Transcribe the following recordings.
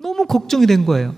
너무 걱정이 된 거예요.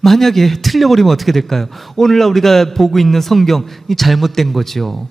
만약에 틀려버리면 어떻게 될까요? 오늘날 우리가 보고 있는 성경이 잘못된 거죠.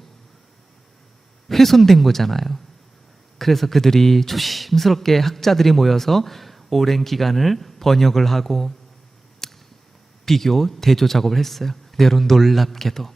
훼손된 거잖아요. 그래서 그들이 조심스럽게 학자들이 모여서 오랜 기간을 번역을 하고 비교 대조 작업을 했어요. 여러분 놀랍게도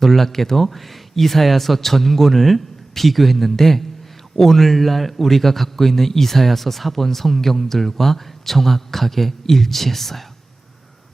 놀랍게도 이사야서 전권을 비교했는데 오늘날 우리가 갖고 있는 이사야서 사본 성경들과 정확하게 일치했어요.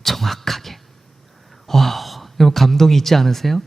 정확하게. 와, 여러분 감동이 있지 않으세요?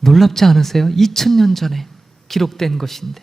놀랍지 않으세요? 2000년 전에 기록된 것인데.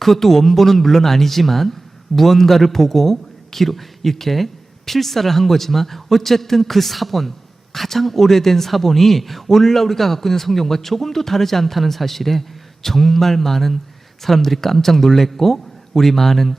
그것도 원본은 물론 아니지만 무언가를 보고 기록 이렇게 필사를 한 거지만 어쨌든 그 사본 가장 오래된 사본이 오늘날 우리가 갖고 있는 성경과 조금도 다르지 않다는 사실에 정말 많은 사람들이 깜짝 놀랬고 우리 많은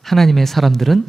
하나님의 사람들은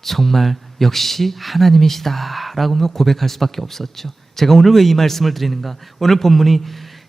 정말 역시 하나님이시다라고 고백할 수밖에 없었죠. 제가 오늘 왜 이 말씀을 드리는가? 오늘 본문이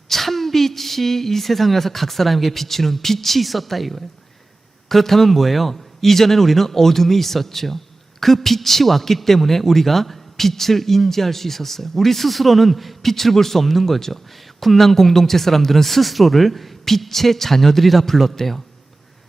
참 빛이 이 세상에 와서 각 사람에게 비추는 빛이 있었다 이거예요. 그렇다면 뭐예요? 이전에는 우리는 어둠이 있었죠. 그 빛이 왔기 때문에 우리가 빛을 인지할 수 있었어요. 우리 스스로는 빛을 볼 수 없는 거죠. 쿰난 공동체 사람들은 스스로를 빛의 자녀들이라 불렀대요.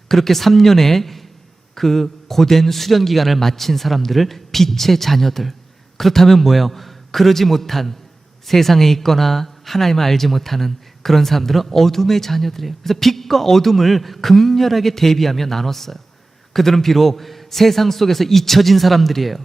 그렇게 3년의 그 고된 수련 기간을 마친 사람들을 빛의 자녀들. 그렇다면 뭐예요? 그러지 못한 세상에 있거나 하나님을 알지 못하는 그런 사람들은 어둠의 자녀들이에요. 그래서 빛과 어둠을 극렬하게 대비하며 나눴어요. 그들은 비록 세상 속에서 잊혀진 사람들이에요.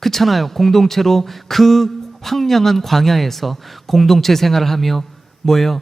그렇잖아요. 공동체로 그 황량한 광야에서 공동체 생활을 하며 뭐예요?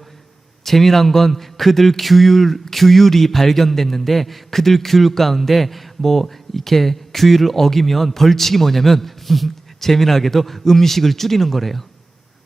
재미난 건 그들 규율 규율이 발견됐는데 그들 규율 가운데 뭐 이렇게 규율을 어기면 벌칙이 뭐냐면 재미나게도 음식을 줄이는 거래요.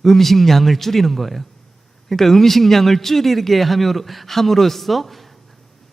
음식량을 줄이는 거예요. 그러니까 음식량을 줄이게 함으로, 함으로써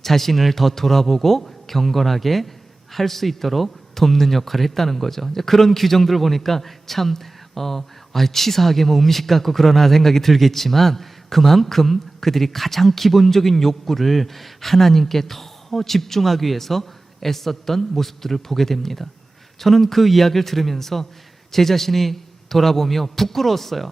자신을 더 돌아보고 경건하게 할 수 있도록 돕는 역할을 했다는 거죠. 그런 규정들을 보니까 참 어, 아, 치사하게 뭐 음식 같고 그러나 생각이 들겠지만 그만큼 그들이 가장 기본적인 욕구를 하나님께 더 집중하기 위해서 애썼던 모습들을 보게 됩니다. 저는 그 이야기를 들으면서 제 자신이 돌아보며 부끄러웠어요.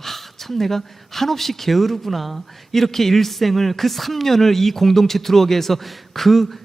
아, 참 내가 한없이 게으르구나. 이렇게 일생을 그 3년을 이 공동체 들어오게 해서 그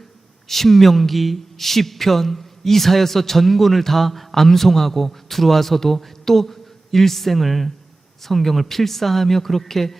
신명기, 시편, 이사여서 전권을 다 암송하고 들어와서도 또 일생을 성경을 필사하며 그렇게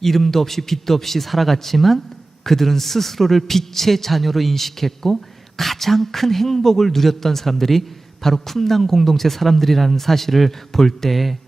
이름도 없이 빛도 없이 살아갔지만 그들은 스스로를 빛의 자녀로 인식했고 가장 큰 행복을 누렸던 사람들이 바로 쿰난 공동체 사람들이라는 사실을 볼 때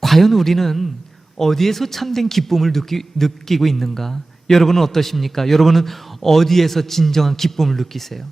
과연 우리는 어디에서 참된 기쁨을 느끼, 느끼고 있는가? 여러분은 어떠십니까? 여러분은 어디에서 진정한 기쁨을 느끼세요?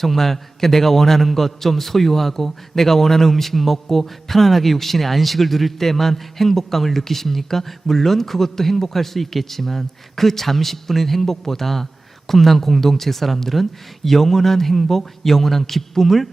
정말 내가 원하는 것 좀 소유하고 내가 원하는 음식 먹고 편안하게 육신의 안식을 누릴 때만 행복감을 느끼십니까? 물론 그것도 행복할 수 있겠지만 그 잠시뿐인 행복보다 쿰난 공동체 사람들은 영원한 행복, 영원한 기쁨을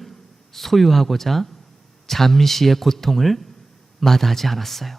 소유하고자 잠시의 고통을 마다하지 않았어요.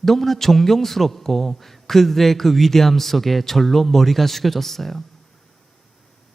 너무나 존경스럽고 그들의 그 위대함 속에 절로 머리가 숙여졌어요.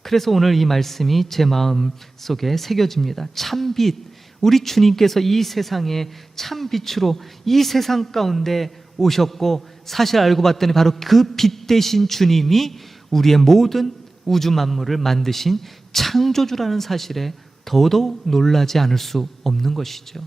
그래서 오늘 이 말씀이 제 마음 속에 새겨집니다. 참빛. 우리 주님께서 이 세상에 참빛으로 이 세상 가운데 오셨고 사실 알고 봤더니 바로 그 빛 대신 주님이 우리의 모든 우주 만물을 만드신 창조주라는 사실에 더더욱 놀라지 않을 수 없는 것이죠.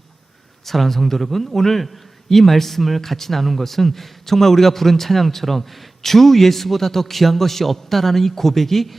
사랑하는 성도 여러분, 오늘 이 말씀을 같이 나눈 것은 정말 우리가 부른 찬양처럼 주 예수보다 더 귀한 것이 없다라는 이 고백이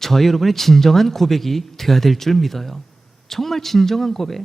저희 여러분의 진정한 고백이 되어야 될 줄 믿어요. 정말 진정한 고백.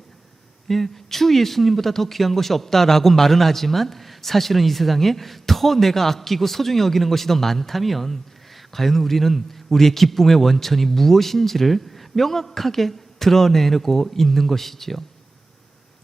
예, 주 예수님보다 더 귀한 것이 없다라고 말은 하지만 사실은 이 세상에 더 내가 아끼고 소중히 여기는 것이 더 많다면 과연 우리는 우리의 기쁨의 원천이 무엇인지를 명확하게 드러내고 있는 것이지요.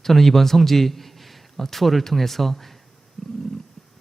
저는 이번 성지 어, 투어를 통해서 음,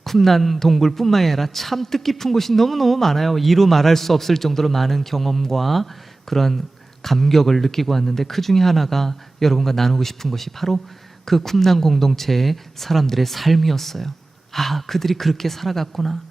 쿰난 동굴뿐만 아니라 참 뜻깊은 곳이 너무너무 많아요. 이루 말할 수 없을 정도로 많은 경험과 그런 감격을 느끼고 왔는데 그 중에 하나가 여러분과 나누고 싶은 것이 바로 그 쿰난 공동체의 사람들의 삶이었어요. 아, 그들이 그렇게 살아갔구나.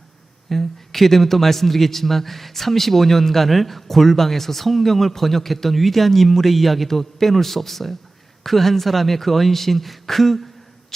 예, 기회 되면 또 말씀드리겠지만 35년간을 골방에서 성경을 번역했던 위대한 인물의 이야기도 빼놓을 수 없어요. 그 한 사람의 그 언신, 그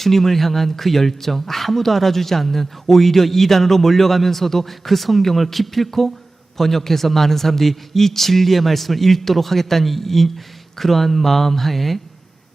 주님을 향한 그 열정, 아무도 알아주지 않는 오히려 이단으로 몰려가면서도 그 성경을 기필코 번역해서 많은 사람들이 이 진리의 말씀을 읽도록 하겠다는 이, 이- 그러한 마음 하에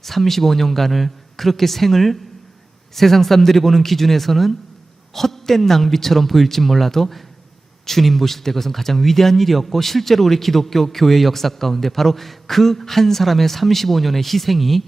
35년간을 그렇게 생을 세상 사람들이 보는 기준에서는 헛된 낭비처럼 보일진 몰라도 주님 보실 때 그것은 가장 위대한 일이었고 실제로 우리 기독교 교회 역사 가운데 바로 그 한 사람의 35년의 희생이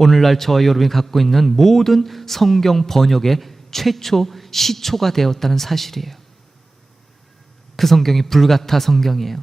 오늘날 저와 여러분이 갖고 있는 모든 성경 번역의 최초 시초가 되었다는 사실이에요. 그 성경이 불가타 성경이에요.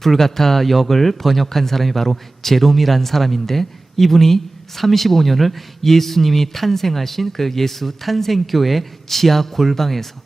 불가타 역을 번역한 사람이 바로 제롬이란 사람인데 이분이 35년을 예수님이 탄생하신 그 예수 탄생교회 지하 골방에서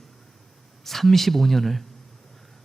35년을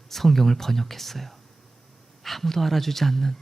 성경을 번역했어요. 아무도 알아주지 않는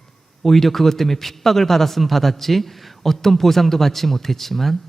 오히려 그것 때문에 핍박을 받았으면 받았지 어떤 보상도 받지 못했지만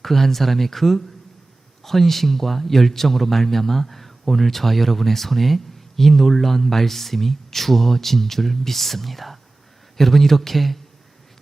그 한 사람의 그 헌신과 열정으로 말미암아 오늘 저와 여러분의 손에 이 놀라운 말씀이 주어진 줄 믿습니다. 여러분 이렇게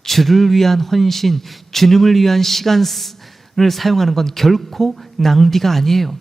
주를 위한 헌신, 주님을 위한 시간을 사용하는 건 결코 낭비가 아니에요.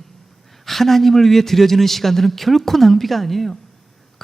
하나님을 위해 드려지는 시간들은 결코 낭비가 아니에요.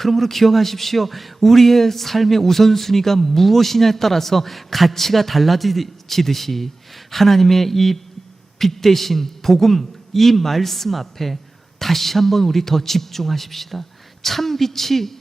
그러므로 기억하십시오. 우리의 삶의 우선순위가 무엇이냐에 따라서 가치가 달라지듯이 하나님의 이 빛 대신 복음, 이 말씀 앞에 다시 한번 우리 더 집중하십시다. 참 빛이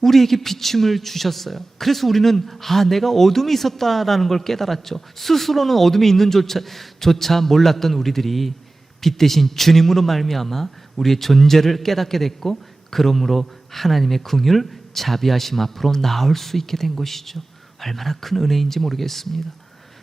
우리에게 비춤을 주셨어요. 그래서 우리는 아 내가 어둠이 있었다라는 걸 깨달았죠. 스스로는 어둠이 있는 조차, 조차 몰랐던 우리들이 빛 대신 주님으로 말미암아 우리의 존재를 깨닫게 됐고 그러므로 하나님의 긍휼 자비하심 앞으로 나올 수 있게 된 것이죠. 얼마나 큰 은혜인지 모르겠습니다.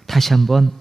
다시 한번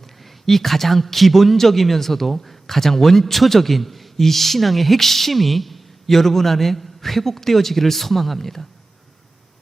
이 가장 기본적이면서도 가장 원초적인 이 신앙의 핵심이 여러분 안에 회복되어지기를 소망합니다.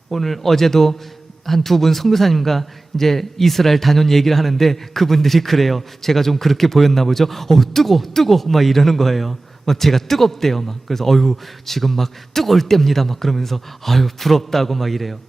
오늘 어제도 한 두 분 선교사님과 이제 이스라엘 다녀온 얘기를 하는데 그분들이 그래요. 제가 좀 그렇게 보였나 보죠. 어 뜨거 뜨거 막 이러는 거예요. 막 제가 뜨겁대요 막 그래서 어유 지금 막 뜨거울 때입니다 막 그러면서 아유 부럽다고 막 이래요.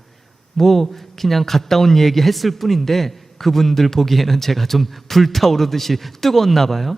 뭐 그냥 갔다 온 얘기 했을 뿐인데 그분들 보기에는 제가 좀 불타오르듯이 뜨거웠나 봐요.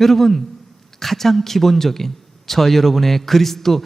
여러분 가장 기본적인 저 여러분의 그리스도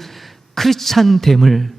크리스찬 됨을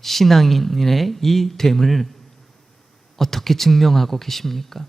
신앙인의 이 됨을 어떻게 증명하고 계십니까?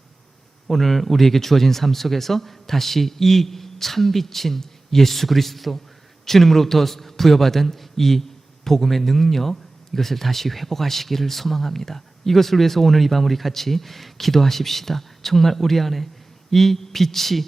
오늘 우리에게 주어진 삶 속에서 다시 이 참빛인 예수 그리스도 주님으로부터 부여받은 이 복음의 능력 이것을 다시 회복하시기를 소망합니다. 이것을 위해서 오늘 이 밤 우리 같이 기도하십시다. 정말 우리 안에 이 빛이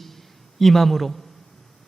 임함으로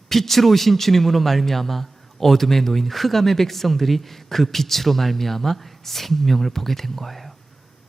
빛으로 오신 주님으로 말미암아 어둠에 놓인 흑암의 백성들이 그 빛으로 말미암아 생명을 보게 된 거예요.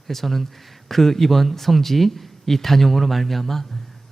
그래서 저는 그 이번 성지 이 단용으로 말미암아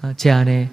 어, 제 안에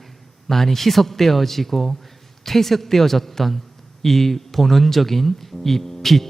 많이 희석되어지고 퇴색되어졌던 이 본원적인 이 빛,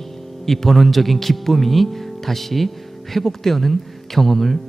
이 본원적인 기쁨이 다시 회복되어는 경험을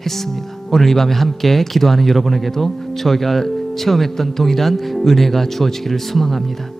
했습니다. 오늘 이 밤에 함께 기도하는 여러분에게도 저희가 체험했던 동일한 은혜가 주어지기를 소망합니다.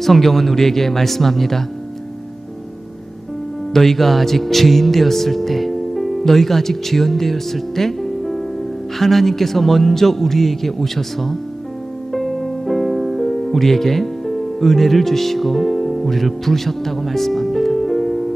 성경은 우리에게 말씀합니다. 너희가 아직 죄인 되었을 때, 너희가 아직 죄인 되었을 때, 하나님께서 먼저 우리에게 오셔서 우리에게 은혜를 주시고 우리를 부르셨다고 말씀합니다.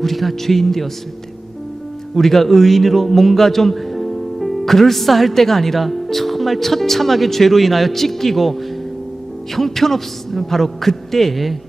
우리가 죄인 되었을 때, 우리가 의인으로 뭔가 좀 그럴싸할 때가 아니라 정말 처참하게 죄로 인하여 찢기고 형편없는 바로 그때에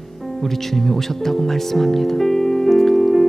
우리 주님이 오셨다고 말씀합니다.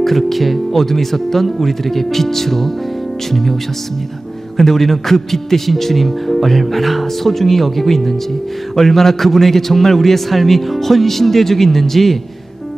그렇게 어둠에 있었던 우리들에게 빛으로 주님이 오셨습니다. 그런데 우리는 그 빛 대신 주님 얼마나 소중히 여기고 있는지, 얼마나 그분에게 정말 우리의 삶이 헌신되어지고 있는지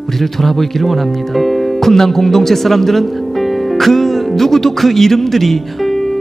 우리를 돌아보기를 원합니다. 쿰난 공동체 사람들은 그 누구도 그 이름들이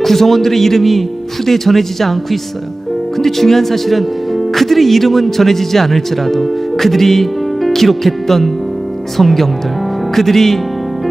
구성원들의 이름이 후대에 전해지지 않고 있어요. 근데 중요한 사실은 그들의 이름은 전해지지 않을지라도 그들이 기록했던 성경들, 그들이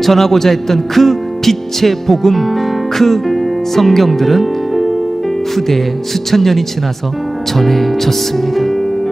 전하고자 했던 그 빛의 복음, 그 성경들은 후대에 수천 년이 지나서 전해졌습니다.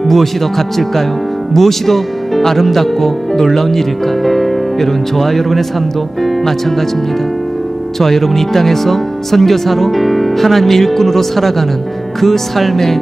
무엇이 더 값질까요? 무엇이 더 아름답고 놀라운 일일까요? 여러분, 저와 여러분의 삶도 마찬가지입니다. 저와 여러분이 이 땅에서 선교사로 하나님의 일꾼으로 살아가는 그 삶의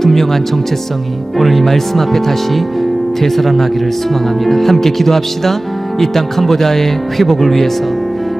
분명한 정체성이 오늘 이 말씀 앞에 다시 되살아나기를 소망합니다. 함께 기도합시다. 이 땅 캄보디아의 회복을 위해서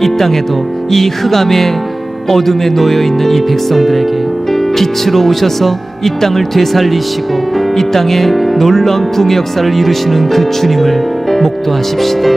이 땅에도 이 흑암의 어둠에 놓여 있는 이 백성들에게 빛으로 오셔서 이 땅을 되살리시고 이 땅에 놀라운 붕의 역사를 이루시는 그 주님을 목도하십시다.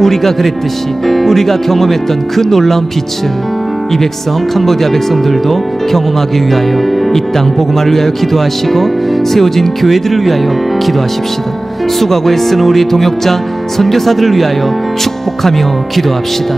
우리가 그랬듯이 우리가 경험했던 그 놀라운 빛을 이 백성 캄보디아 백성들도 경험하기 위하여 이 땅 복음화를 위하여 기도하시고 세워진 교회들을 위하여 기도하십시다. 수고하고 애쓰는 우리 동역자 선교사들을 위하여 축복하며 기도합시다.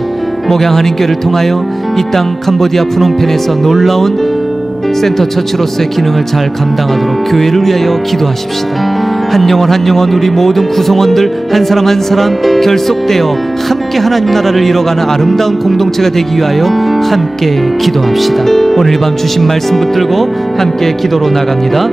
목양하는 교회를 통하여 이 땅 캄보디아 프놈펜에서 놀라운 센터 처치로서의 기능을 잘 감당하도록 교회를 위하여 기도하십시다. 한 영혼 한 영혼 우리 모든 구성원들 한 사람 한 사람 결속되어 함께 하나님 나라를 이뤄가는 아름다운 공동체가 되기 위하여 함께 기도합시다. 오늘 이밤 주신 말씀 붙들고 함께 기도로 나갑니다.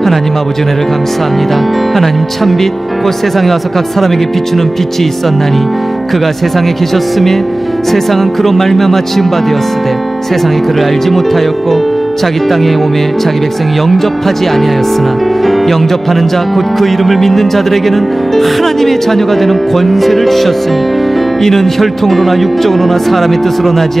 하나님 아버지 은혜를 감사합니다. 하나님 참빛 곧 세상에 와서 각 사람에게 비추는 빛이 있었나니 그가 세상에 계셨음에 세상은 그로 말미암아 바 되었으되 세상이 그를 알지 못하였고 자기 땅에 오매 자기 백성이 영접하지 아니하였으나 영접하는 자 곧 그 이름을 믿는 자들에게는 하나님의 자녀가 되는 권세를 주셨으니 이는 혈통으로나 육적으로나 사람의 뜻으로 나지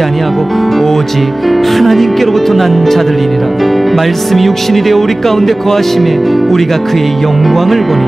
아니하고 오직 하나님께로부터 난 자들이니라. 말씀이 육신이 되어 우리 가운데 거하심에 우리가 그의 영광을 보니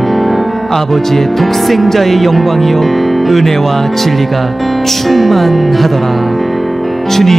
아버지의 독생자의 영광이요 은혜와 진리가 충만하더라. 주님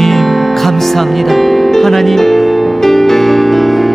감사합니다. 하나님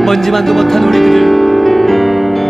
먼지만도 못한 우리들을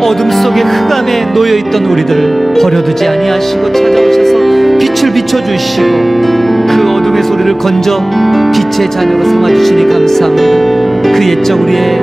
어둠 속에 흑암에 놓여 있던 우리들을 버려두지 아니하시고 찾아오셔서 빛을 비춰 주시고 그 어둠의 소리를 건져 빛의 자녀로 삼아 주시니 감사합니다. 그 옛적 우리의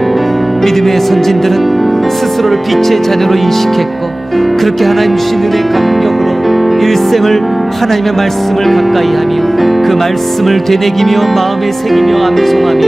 믿음의 선진들은 스스로를 빛의 자녀로 인식했고 그렇게 하나님 주신 은혜 감격으로 일생을 하나님의 말씀을 가까이 하며 그 말씀을 되새기며 마음에 새기며 암송하며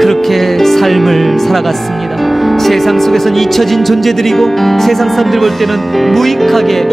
그렇게 삶을 살아갔습니다. 세상 속에선 잊혀진 존재들이고 세상 사람들 볼 때는 무익하게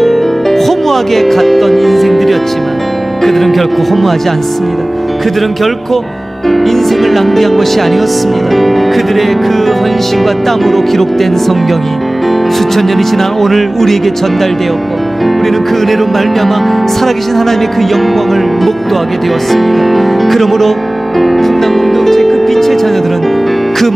허무하게 갔던 인생들이었지만 그들은 결코 허무하지 않습니다. 그들은 결코 인생을 낭비한 것이 아니었습니다. 그들의 그 헌신과 땀으로 기록된 성경이 수천 년이 지난 오늘 우리에게 전달되었고 우리는 그 은혜로 말미암아 살아계신 하나님의 그 영광을 목도하게 되었습니다. 그러므로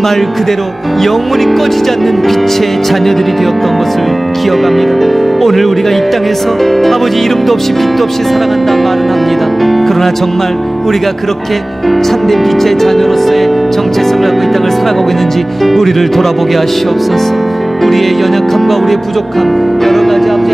말 그대로 영원히 꺼지지 않는 빛의 자녀들이 되었던 것을 기억합니다. 오늘 우리가 이 땅에서 아버지 이름도 없이 빛도 없이 살아간다 말은 합니다. 그러나 정말 우리가 그렇게 참된 빛의 자녀로서의 정체성을 갖고 이 땅을 살아가고 있는지 우리를 돌아보게 하시옵소서. 우리의 연약함과 우리의 부족함 여러 가지 아버지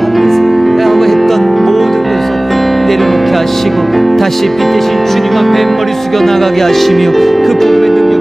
하고 했던 모든 것을 내려놓게 하시고 다시 빛 대신 주님 앞에 머리 숙여 나가게 하시며 그 복음의 은혜를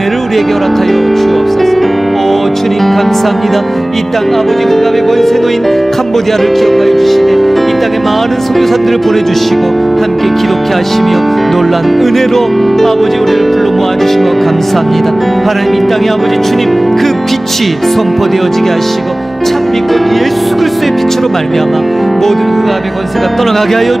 우리에게 허락하여 주옵소서. 오 주님 감사합니다. 이 땅 아버지 흑암의 권세 노인 캄보디아를 기억하여 주시네. 이 땅에 많은 선교사들을 보내주시고 함께 기록해 하시며 놀란 은혜로 아버지 우리를 불러 모아 주신 것 감사합니다. 하나님 이 땅에 아버지 주님 그 빛이 선포되어지게 하시고 참 믿고 예수 그리스도의 빛으로 말미암아 모든 흑암의 권세가 떠나가게 하여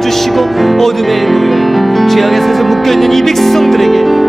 주시고 어둠에 놓여 있는 죄악의 세서 묶여 있는 이 백성들에게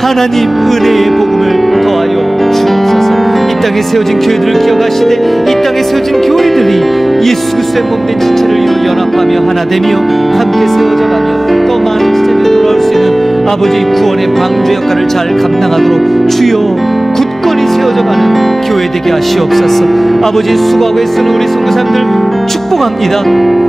하나님 은혜의 복음을 더하여 주옵소서. 이 땅에 세워진 교회들을 기억하시되 이 땅에 세워진 교회들이 예수 그리스도의 몸된 지체를 이루 연합하며 하나 되며 함께 세워져 가며 또 많은 지체들이 돌아올 수 있는 아버지 구원의 방주 역할을 잘 감당하도록 주여 굳건히 세워져 가는 교회 되게 하시옵소서. 아버지 수고하고 애쓰는 우리 선교사님들 축복합니다.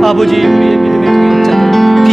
아버지 우리의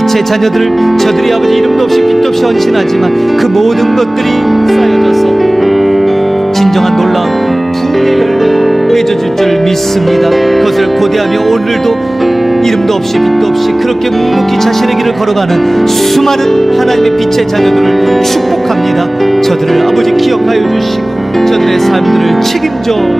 믿음의 동역자들 빛의 자녀들 저들이 아버지 이름도 없이 빛도 없이 헌신하지만 그 모든 것들이 쌓여져서 진정한 놀라운 부의 열매로 맺어질 줄 믿습니다. 그것을 고대하며 오늘도 이름도 없이 빛도 없이 그렇게 묵묵히 자신의 길을 걸어가는 수많은 하나님의 빛의 자녀들을 축복합니다. 저들을 아버지 기억하여 주시고 저들의 삶들을 책임져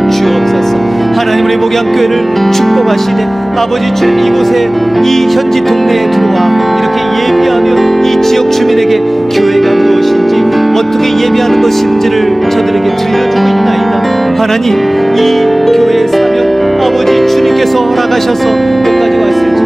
주옵소서. 하나님 우리 목양교회를 축복하시되 아버지 주님 이곳에 이 현지 동네에 들어와 이렇게 예비하며 이 지역 주민에게 교회가 무엇인지 어떻게 예배하는 것인지를 저들에게 들려주고 있나이다. 하나님, 이 교회의 사명 아버지 주님께서 허락하셔서 여기까지 왔을지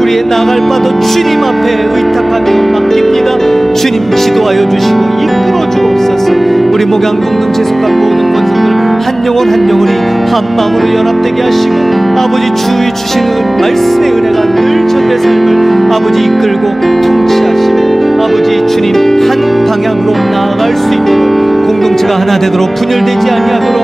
우리의 나갈 바도 주님 앞에 의탁하며 맡깁니다. 주님 지도하여 주시고 이끌어 주옵소서. 우리 목양 공동체 속한 모든 권속들 한 영혼 한 영혼이 한 마음으로 연합되게 하시고 아버지 주의 주시는 말씀의 은혜가 늘 저들의 삶을 아버지 이끌고 통치하시고 아버지 주님 한 방향으로 나아갈 수 있도록 공동체가 하나 되도록 분열되지 아니하도록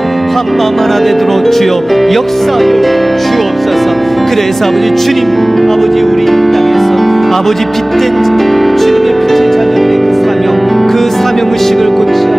한 마음 하나 되도록 주여 역사하여 주옵소서. 그래서 아버지 주님 아버지 우리 땅에서 아버지 빛된 주님의 빛의 자녀들의 그 사명 그 사명 의식을 고치하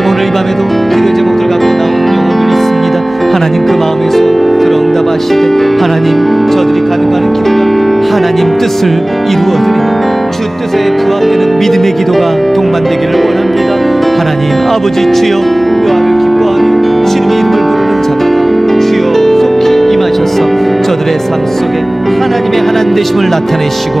밤에도 기도 제목들 갖고 나온 영혼들 있습니다. 하나님 그 마음의 소원 들어 응답하시되 하나님 저들이 가능하는 기도가 하나님 뜻을 이루어드리는 주 뜻에 부합되는 믿음의 기도가 동반되기를 원합니다. 하나님 아버지 주여 요한을 기뻐하며 주님의 이름을 부르는 자마다 주여 속히 임하셔서 저들의 삶 속에 하나님의 하나님 되심을 나타내시고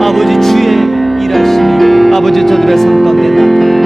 아버지 주의 일하심이 아버지 저들의 삶 가운데 나타내시고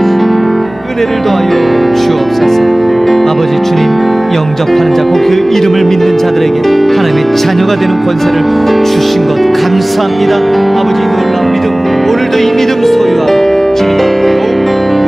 은혜를 더하여 주옵소서. 아버지 주님 영접하는 자, 그 이름을 믿는 자들에게 하나님의 자녀가 되는 권세를 주신 것 감사합니다. 아버지 놀라운 믿음, 오늘도 이 믿음 소유하고 주님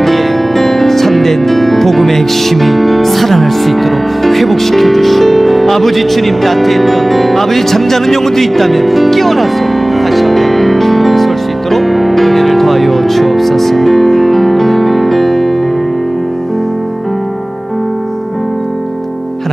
우리의 참된 복음의 핵심이 살아날 수 있도록 회복시켜 주시고 아버지 주님 나태했던 아버지 잠자는 영혼도 있다면 깨어나서 다시 한번 주님 설수 있도록 은혜를 더하여 주옵소서.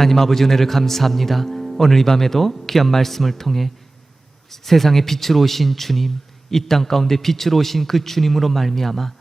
하나님 아버지 은혜를 감사합니다. 오늘 이 밤에도 귀한 말씀을 통해 세상의 빛으로 오신 주님, 이 땅 가운데 빛으로 오신 그 주님으로 말미암아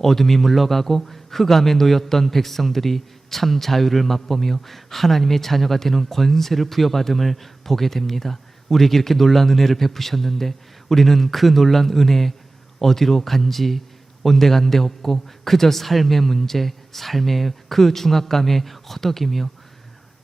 어둠이 물러가고 흑암에 놓였던 백성들이 참 자유를 맛보며 하나님의 자녀가 되는 권세를 부여받음을 보게 됩니다. 우리에게 이렇게 놀란 은혜를 베푸셨는데 우리는 그 놀란 은혜 어디로 간지 온데간데 없고 그저 삶의 문제, 삶의 그 중압감에 허덕이며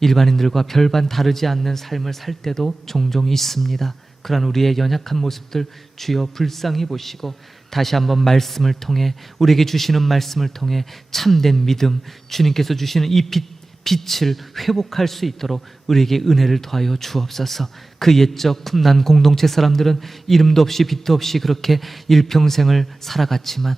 일반인들과 별반 다르지 않는 삶을 살 때도 종종 있습니다. 그런 우리의 연약한 모습들 주여 불쌍히 보시고 다시 한번 말씀을 통해 우리에게 주시는 말씀을 통해 참된 믿음 주님께서 주시는 이 빛, 빛을 회복할 수 있도록 우리에게 은혜를 더하여 주옵소서. 그 옛적 쿰난 공동체 사람들은 이름도 없이 빛도 없이 그렇게 일평생을 살아갔지만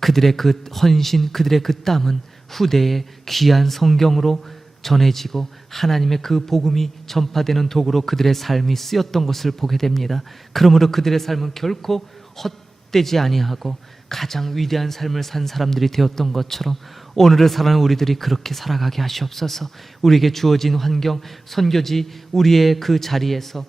그들의 그 헌신, 그들의 그 땀은 후대에 귀한 성경으로 전해지고 하나님의 그 복음이 전파되는 도구로 그들의 삶이 쓰였던 것을 보게 됩니다. 그러므로 그들의 삶은 결코 헛되지 아니하고 가장 위대한 삶을 산 사람들이 되었던 것처럼 오늘을 살아가는 우리들이 그렇게 살아가게 하시옵소서. 우리에게 주어진 환경, 선교지 우리의 그 자리에서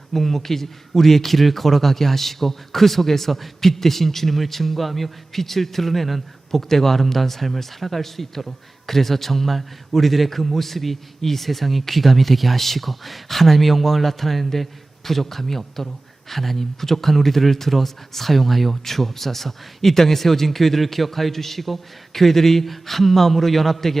묵묵히 우리의 길을 걸어가게 하시고 그 속에서 빛 대신 주님을 증거하며 빛을 드러내는 복되고 아름다운 삶을 살아갈 수 있도록 그래서 정말 우리들의 그 모습이 이 세상에 귀감이 되게 하시고 하나님의 영광을 나타내는데 부족함이 없도록 하나님 부족한 우리들을 들어 사용하여 주옵소서. 이 땅에 세워진 교회들을 기억하여 주시고 교회들이 한 마음으로 연합되게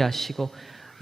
하시고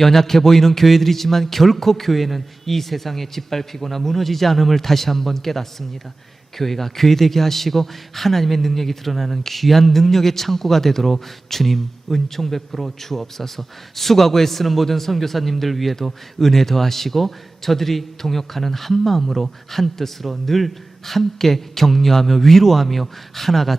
연약해 보이는 교회들이지만 결코 교회는 이 세상에 짓밟히거나 무너지지 않음을 다시 한번 깨닫습니다. 교회가 교회되게 하시고 하나님의 능력이 드러나는 귀한 능력의 창구가 되도록 주님 은총 베풀어 주옵소서. 수고하고 애쓰는 모든 선교사님들 위에도 은혜 더하시고 저들이 동역하는 한 마음으로 한 뜻으로 늘 함께 격려하며 위로하며 하나가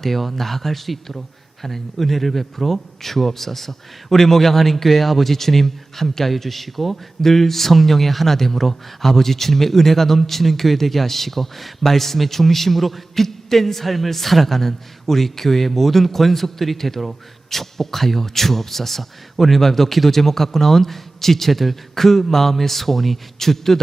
되어 나아갈 수 있도록 하나님 은혜를 베풀어 주옵소서. 우리 목양하는 교회 아버지 주님 함께하여 주시고 늘 성령의 하나됨으로 아버지 주님의 은혜가 넘치는 교회 되게 하시고 말씀의 중심으로 빛된 삶을 살아가는 우리 교회의 모든 권속들이 되도록 축복하여 주옵소서. 오늘 밤에도 기도 제목 갖고 나온 지체들 그 마음의 소원이 주 뜻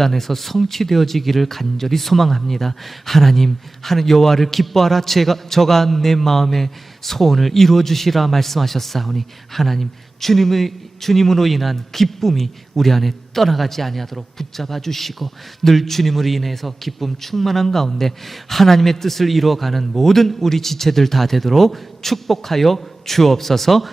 안에서 성취되어지기를 간절히 소망합니다. 하나님, 하는 여호와를 기뻐하라 제가 저가 내 마음의 소원을 이루어 주시라 말씀하셨사오니 하나님 주님의 주님으로 인한 기쁨이 우리 안에 떠나가지 아니하도록 붙잡아 주시고 늘 주님으로 인해서 기쁨 충만한 가운데 하나님의 뜻을 이루어가는 모든 우리 지체들 다 되도록 축복하여 주옵소서.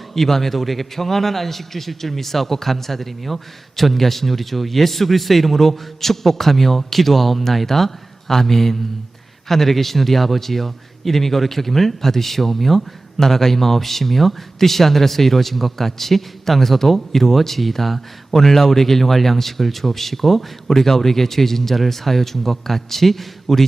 이 밤에도 우리에게 평안한 안식 주실 줄 믿사옵고 감사드리며 존귀하신 우리 주 예수 그리스도의 이름으로 축복하며 기도하옵나이다. 아멘. 하늘에 계신 우리 아버지여 이름이 거룩히 여김을 받으시오며 나라가 임하옵시며 뜻이 하늘에서 이루어진 것 같이 땅에서도 이루어지이다. 오늘날 우리에게 일용할 양식을 주옵시고 우리가 우리에게 죄진 자를 사하여 준 것 같이 우리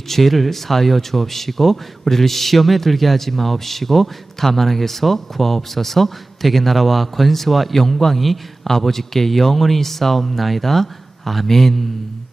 죄를 사하여 주옵시고 우리를 시험에 들게 하지 마옵시고 다만 에게서 구하옵소서 대개 나라와 권세와 영광이 아버지께 영원히 싸움나이다. 아멘.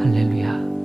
할렐루야.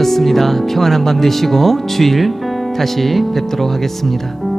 마쳤습니다. 평안한 밤 되시고 주일 다시 뵙도록 하겠습니다.